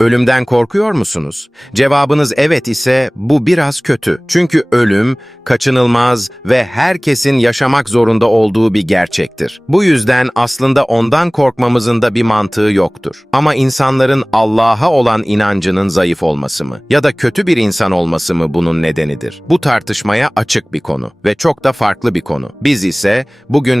Ölümden korkuyor musunuz? Cevabınız evet ise bu biraz kötü. Çünkü ölüm kaçınılmaz ve herkesin yaşamak zorunda olduğu bir gerçektir. Bu yüzden aslında ondan korkmamızın da bir mantığı yoktur. Ama insanların Allah'a olan inancının zayıf olması mı ya da kötü bir insan olması mı bunun nedenidir? Bu tartışmaya açık bir konu ve çok da farklı bir konu. Biz ise bugün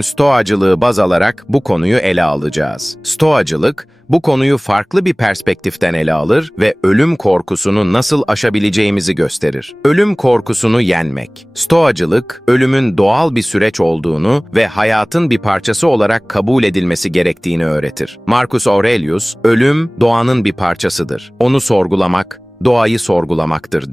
stoacılığı baz alarak bu konuyu ele alacağız. Stoacılık bu konuyu farklı bir perspektiften ele alır ve ölüm korkusunu nasıl aşabileceğimizi gösterir. Ölüm korkusunu yenmek. Stoacılık, ölümün doğal bir süreç olduğunu ve hayatın bir parçası olarak kabul edilmesi gerektiğini öğretir. Marcus Aurelius, ölüm doğanın bir parçasıdır. Onu sorgulamak, doğayı sorgulamaktır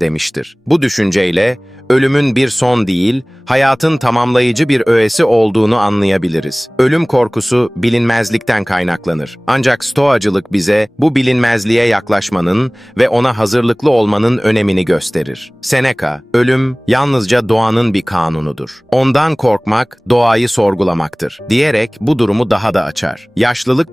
demiştir. Bu düşünceyle ölümün bir son değil, hayatın tamamlayıcı bir öğesi olduğunu anlayabiliriz. Ölüm korkusu bilinmezlikten kaynaklanır. Ancak stoacılık bize bu bilinmezliğe yaklaşmanın ve ona hazırlıklı olmanın önemini gösterir. Seneca, ölüm yalnızca doğanın bir kanunudur. Ondan korkmak doğayı sorgulamaktır diyerek bu durumu daha da açar. Yaşlılık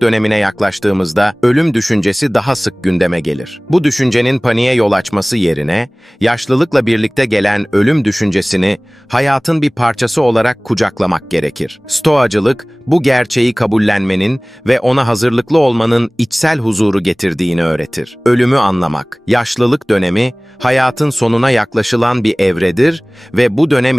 dönemine yaklaştığımızda ölüm düşüncesi daha sık gündeme gelir. Bu düşüncenin paniğe yol açması yerine yaşlılıkla birlikte gelen ölüm düşüncesini hayatın bir parçası olarak kucaklamak gerekir. Stoacılık bu gerçeği kabullenmenin ve ona hazırlıklı olmanın içsel huzuru getirdiğini öğretir. Ölümü anlamak, yaşlılık dönemi hayatın sonuna yaklaşılan bir evredir ve bu dönem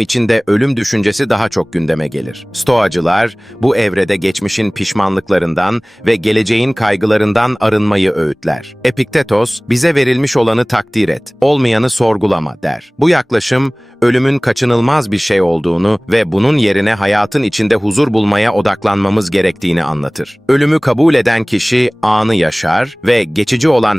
içinde ölüm düşüncesi daha çok gündeme gelir. Stoacılar bu evrede geçmişin pişmanlıklarından ve geleceğin kaygılarından arınmayı öğütler. Epiktetos bize verilmiş olanı takdir et, olmayanı sorgulama der. Bu yaklaşım ölümün kaçınılmaz bir şey olduğunu ve bunun yerine hayatın içinde huzur bulmaya odaklanmamız gerektiğini anlatır. Ölümü kabul eden kişi anı yaşar ve geçici olan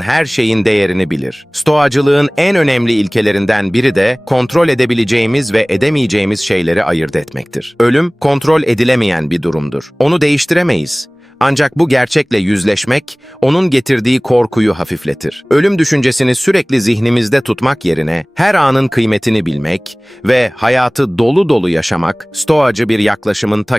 her şeyin değerini bilir. Stoacılığın en önemli ilkelerinden biri de kontrol edebileceğimiz ve edemeyeceğimiz şeyleri ayırt etmektir. Ölüm kontrol edilemeyen bir durumdur. Onu değiştiremeyiz. Ancak bu gerçekle yüzleşmek, onun getirdiği korkuyu hafifletir. Ölüm düşüncesini sürekli zihnimizde tutmak yerine her anın kıymetini bilmek ve hayatı dolu dolu yaşamak, stoacı bir yaklaşımın ta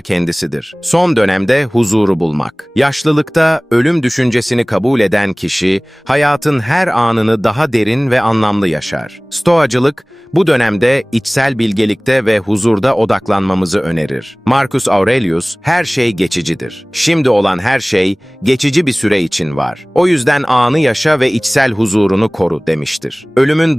kendisidir. Son dönemde huzuru bulmak. Yaşlılıkta ölüm düşüncesini kabul eden kişi, hayatın her anını daha derin ve anlamlı yaşar. Stoacılık, bu dönemde içsel bilgelikte ve huzurda odaklanmamızı önerir. Marcus Aurelius, her şey geçicidir. Şimdi olan her şey geçici bir süre için var. O yüzden anı yaşa ve içsel huzurunu koru demiştir. Ölümün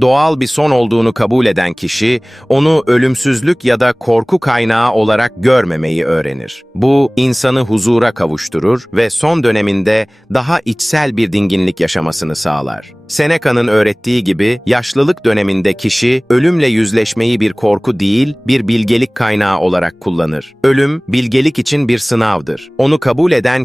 doğal bir son olduğunu kabul eden kişi, onu ölümsüzlük ya da korku kaynağı olarak görmemeyi öğrenir. Bu, insanı huzura kavuşturur ve son döneminde daha içsel bir dinginlik yaşamasını sağlar. Seneca'nın öğrettiği gibi yaşlılık döneminde kişi ölümle yüzleşmeyi bir korku değil, bir bilgelik kaynağı olarak kullanır. Ölüm, bilgelik için bir sınavdır. Onu kabul eden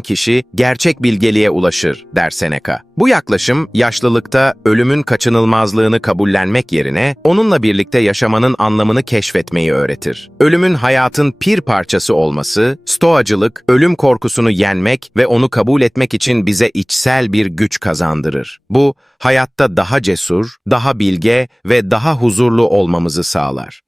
kişi gerçek bilgeliğe ulaşır, der Seneca. Bu yaklaşım, yaşlılıkta ölümün kaçınılmazlığını kabullenmek yerine onunla birlikte yaşamanın anlamını keşfetmeyi öğretir. Ölümün hayatın pir parçası olması, stoacılık, ölüm korkusunu yenmek ve onu kabul etmek için bize içsel bir güç kazandırır. Bu, hayatta daha cesur, daha bilge ve daha huzurlu olmamızı sağlar.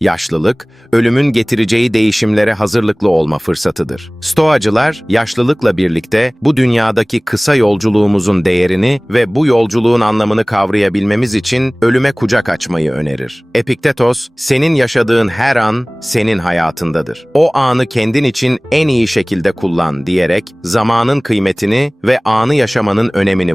Yaşlılık, ölümün getireceği değişimlere hazırlıklı olma fırsatıdır. Stoacılar, yaşlılıkla birlikte bu dünyadaki kısa yolculuğumuzun değerini ve bu yolculuğun anlamını kavrayabilmemiz için ölüme kucak açmayı önerir. Epiktetos, senin yaşadığın her an senin hayatındadır. O anı kendin için en iyi şekilde kullan diyerek zamanın kıymetini ve anı yaşamanın önemini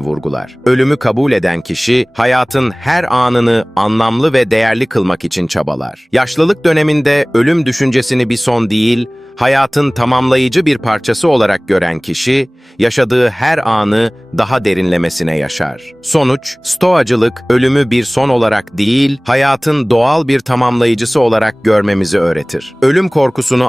vurgular. Ölümü kabul eden kişi hayatın her anını anlamlı ve değerli kılmak için çabalar. Yaşlılık döneminde ölüm düşüncesini bir son değil, hayatın tamamlayıcı bir parçası olarak gören kişi, yaşadığı her anı daha derinlemesine yaşar. Sonuç, stoacılık ölümü bir son olarak değil, hayatın doğal bir tamamlayıcısı olarak görmemizi öğretir. Ölüm korkusunu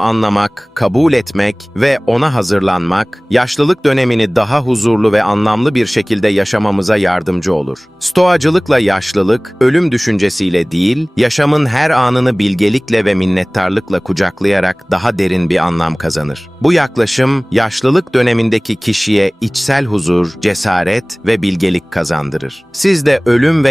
anlamak, kabul etmek ve ona hazırlanmak, yaşlılık dönemini daha huzurlu ve anlamlı bir şekilde yaşamamıza yardımcı olur. Stoacılıkla yaşlılık, ölüm düşüncesiyle değil, yaşamın her anını bilgelikle ve minnettarlıkla kucaklayarak daha derin bir anlam kazanır. Bu yaklaşım, yaşlılık dönemindeki kişiye içsel huzur, cesaret ve bilgelik kazandırır. Siz de ölüm ve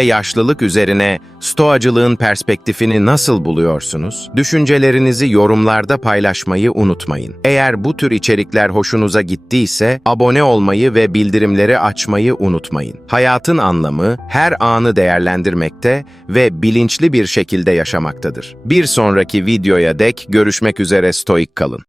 yaşlılık üzerine stoacılığın perspektifini nasıl buluyorsunuz? Düşüncelerinizi yorumlarda paylaşmayı unutmayın. Eğer bu tür içerikler hoşunuza gittiyse abone olmayı ve bildirimleri açmayı unutmayın. Hayatın anlamı anlamı her anı değerlendirmekte ve bilinçli bir şekilde yaşamaktadır. Bir sonraki videoya dek görüşmek üzere stoik kalın.